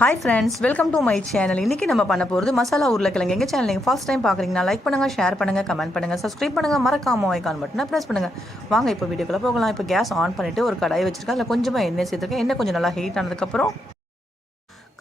Hi friends welcome to my channel இன்றைக்கி நம்ம பண்ண போகிறது மசாலா உருளைக்கிழங்கு. எங்கள் சேனல் நீங்கள் ஃபஸ்ட் டைம் பார்க்குறீங்கன்னா லைக் பண்ணுங்கள் ஷேர் பண்ணுங்கள் கமெண்ட் பண்ணுங்கள் சப்ஸ்கிரைப் பண்ணுங்கள் மறக்காமல் ஐக்கான் பட்டனை ப்ரெஸ் பண்ணுங்கள் வாங்க இப்போ வீடியோக்குள்ளே போகலாம். இப்போ கேஸ் ஆன் பண்ணிவிட்டு ஒரு கடாய் வச்சுருக்கேன். அதில் கொஞ்சமாக எண்ணெய் சேர்த்துருக்கேன். எண்ணெய் கொஞ்சம் நல்லா ஹீட் ஆனதுக்கப்புறம்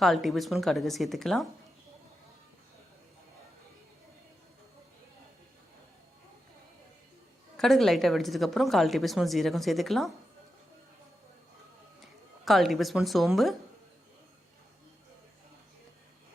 கால் டேபிள் ஸ்பூன் கடுகு சேர்த்துக்கலாம். கடுகு லைட்டாக வெடிச்சதுக்கப்புறம் கால் டேபிள் ஸ்பூன் ஜீரகம் சேர்த்துக்கலாம். கால் டேபிள் ஸ்பூன் சோம்பு.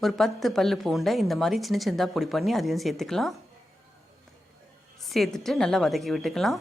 ஒரு பத்து பல் பூண்டை இந்த மாதிரி சின்ன சின்னதாக பொடி பண்ணி அதையும் சேர்த்துக்கலாம். சேர்த்துட்டு நல்லா வதக்கி விட்டுக்கலாம்.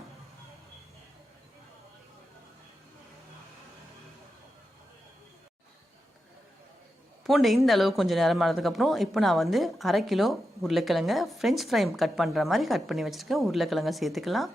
பூண்டை இந்த அளவு கொஞ்சம் நேரம் ஆனதுக்கப்புறம் இப்போ நான் வந்து அரை கிலோ உருளைக்கிழங்க ஃப்ரெஞ்ச் ஃப்ரை கட் பண்ணுற மாதிரி கட் பண்ணி வச்சுருக்கேன். உருளைக்கிழங்க சேர்த்துக்கலாம்.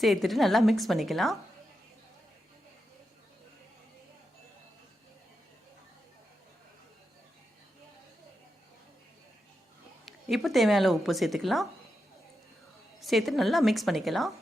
சேர்த்துட்டு நல்லா மிக்ஸ் பண்ணிக்கலாம். இப்போ தேவையான உப்பு சேர்த்துக்கலாம். சேர்த்து நல்லா மிக்ஸ் பண்ணிக்கலாம்.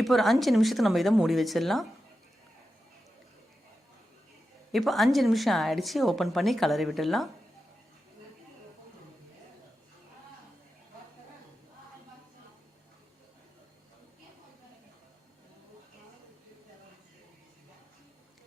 இப்போ ஒரு அஞ்சு நிமிஷத்துக்கு நம்ம இதை மூடி வச்சிடலாம். இப்போ அஞ்சு நிமிஷம் ஆயிடுச்சு. ஓப்பன் பண்ணி கலரி விட்டுடலாம்.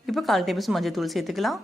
இப்போ கால் டேபிள் மஞ்சள் தூள் சேர்த்துக்கலாம்.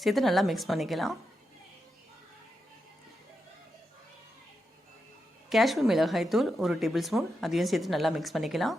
சேர்த்து நல்லா மிக்ஸ் பண்ணிக்கலாம். காஷ்மீர் மிளகாய் தூள் ஒரு டேபிள் ஸ்பூன் அதையும் சேர்த்து நல்லா மிக்ஸ் பண்ணிக்கலாம்.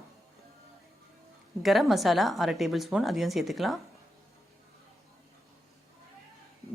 கரம் மசாலா அரை டேபிள் ஸ்பூன் அதையும் சேர்த்துக்கலாம்.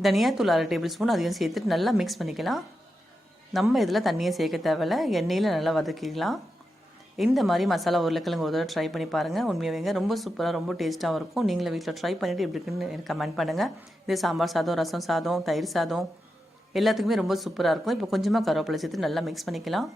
தனியாத்தூள் அரை டேபிள் ஸ்பூன் அதையும் சேர்த்துட்டு நல்லா மிக்ஸ் பண்ணிக்கலாம். நம்ம இதில் தண்ணியை சேர்க்க தேவையில்ல. எண்ணெயில் நல்லா வதக்கிக்கலாம். இந்த மாதிரி மசாலா உருளைக்கிழங்கு ஒரு தடவை ட்ரை பண்ணி பாருங்கள் உண்மையாகவே ரொம்ப சூப்பராக ரொம்ப டேஸ்ட்டாகவும் இருக்கும். நீங்களும் வீட்டில் ட்ரை பண்ணிவிட்டு எப்படி இருக்குன்னு எனக்கு கமெண்ட் பண்ணுங்கள் இது சாம்பார் சாதம் ரசம் சாதம் தயிர் சாதம் எல்லாத்துக்குமே ரொம்ப சூப்பராக இருக்கும். இப்போ கொஞ்சமாக கருவேப்பிலை சேர்த்து நல்லா மிக்ஸ் பண்ணிக்கலாம்.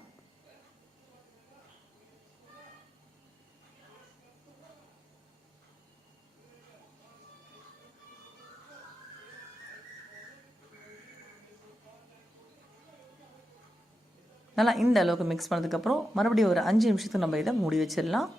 நல்லா இந்த அளவுக்கு மிக்ஸ் பண்ணதுக்கப்புறம் மறுபடியும் ஒரு அஞ்சு நிமிஷத்துக்கு நம்ம இதை மூடி வச்சிடலாம்.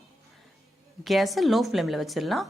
கேஸை லோ ஃப்ளேமில் வச்சிடலாம்.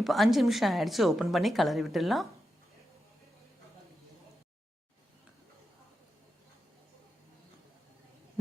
இப்போ அஞ்சு நிமிஷம் ஆகிடுச்சு ஓப்பன் பண்ணி கலரி விட்டுடலாம்.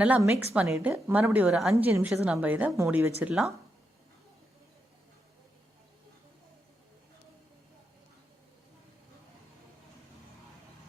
நல்லா மிக்ஸ் பண்ணிவிட்டு மறுபடியும் ஒரு அஞ்சு நிமிஷத்துக்கு நம்ம இதை மூடி வச்சிடலாம்.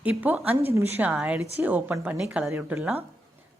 இப்போது அஞ்சு நிமிஷம் ஆயிடுச்சு ஓப்பன் பண்ணி கலரி விட்டுடலாம்.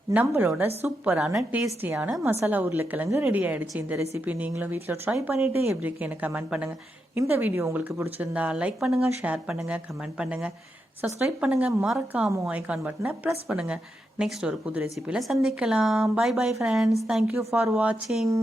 நம்மளோட சூப்பரான டேஸ்டியான மசாலா உருளைக்கிழங்கு ரெடி ஆகிடுச்சு இந்த ரெசிபி நீங்களும் வீட்டில் ட்ரை பண்ணிவிட்டு எப்படி இருக்கு எனக்கு கமெண்ட் பண்ணுங்கள் இந்த வீடியோ உங்களுக்கு பிடிச்சிருந்தா லைக் பண்ணுங்கள் ஷேர் பண்ணுங்கள் கமெண்ட் பண்ணுங்கள் சப்ஸ்கிரைப் பண்ணுங்கள் மறக்காம ஐகான் பட்டனை ப்ரெஸ் பண்ணுங்கள் நெக்ஸ்ட் ஒரு புது ரெசிபியில் சந்திக்கலாம். Bye bye friends thank you for வாட்சிங்